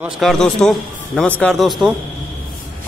नमस्कार दोस्तों नमस्कार दोस्तों।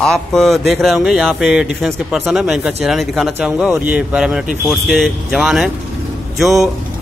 आप देख रहे होंगे, यहाँ पे डिफेंस के पर्सन है, मैं इनका चेहरा नहीं दिखाना चाहूँगा, और ये पैरामिलिट्री फोर्स के जवान हैं, जो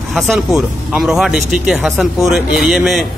हसनपुर, अमरोहा डिस्ट्रिक्ट के हसनपुर एरिया में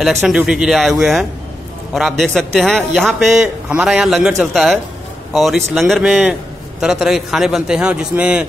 इलेक्शन ड्यूटी के लिए आए हुए हैं। और आप देख सकते हैं, यहाँ पे हमारा यहाँ लंगर चलता है, और इस लंगर में तरह तरह के खाने बनते हैं, और जिसमें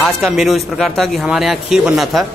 आज का मेनू इस प्रकार था कि हमारे यहाँ खीर बनना था।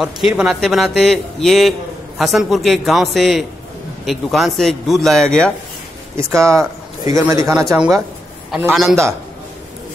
और खीर बनाते बनाते ये हसनपुर के गाँव से एक दुकान से एक दूध लाया गया। इसका फिगर मैं दिखाना चाहूँगा। आनंदा।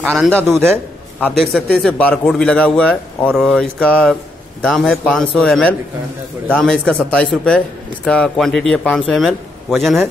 आनंदा दूध है। आप देख सकते हैं इसे बारकोड भी लगा हुआ है और इसका दाम है 500 सौ दाम है इसका सत्ताईस रुपये इसका क्वांटिटी है 500 सौ वज़न है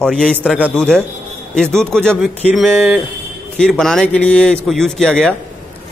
और ये इस तरह का दूध है। इस दूध को जब खीर में खीर बनाने के लिए इसको यूज़ किया गया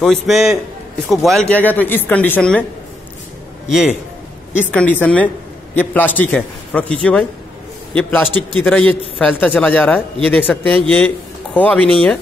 तो इसमें इसको बॉयल किया गया तो इस कंडीशन में ये इस कंडीशन में ये प्लास्टिक है। थोड़ा खींचिए भाई। ये प्लास्टिक की तरह ये फैलता चला जा रहा है। ये देख सकते हैं, ये खोआ भी नहीं है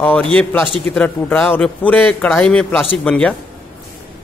और ये प्लास्टिक की तरह टूट रहा है और ये पूरे कढ़ाई में प्लास्टिक बन गया।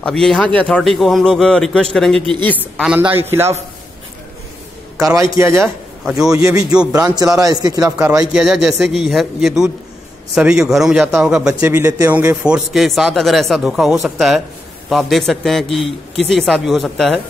अब ये यहाँ की अथॉरिटी को हम लोग रिक्वेस्ट करेंगे कि इस आनंदा के खिलाफ कार्रवाई किया जाए और जो ये भी जो ब्रांच चला रहा है, इसके खिलाफ कार्रवाई किया जाए। जैसे कि ये दूध सभी के घरों में जाता होगा, बच्चे भी लेते होंगे। फोर्स के साथ अगर ऐसा धोखा हो सकता है तो आप देख सकते हैं कि किसी के साथ भी हो सकता है।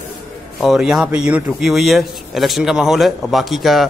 और यहाँ पे यूनिट रुकी हुई है इलेक्शन का माहौल है और बाकी का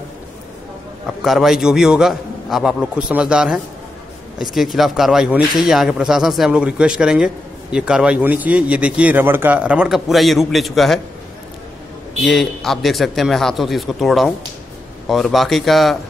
अब कार्रवाई जो भी होगा, आप आप लोग खुद समझदार हैं। इसके खिलाफ कार्रवाई होनी चाहिए। यहाँ के प्रशासन से हम लोग रिक्वेस्ट करेंगे, ये कार्रवाई होनी चाहिए। ये देखिए, रबड़ का रबड़ का पूरा ये रूप ले चुका है। ये आप देख सकते हैं, मैं हाथों से इसको तोड़ रहा हूँ। और बाकी का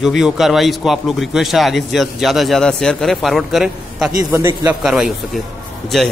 जो भी हो कार्रवाई, इसको आप लोग रिक्वेस्ट है, आगे ज़्यादा से ज़्यादा शेयर करें फॉरवर्ड करें, ताकि इस बंदे के खिलाफ कार्रवाई हो सके। जय हिंद।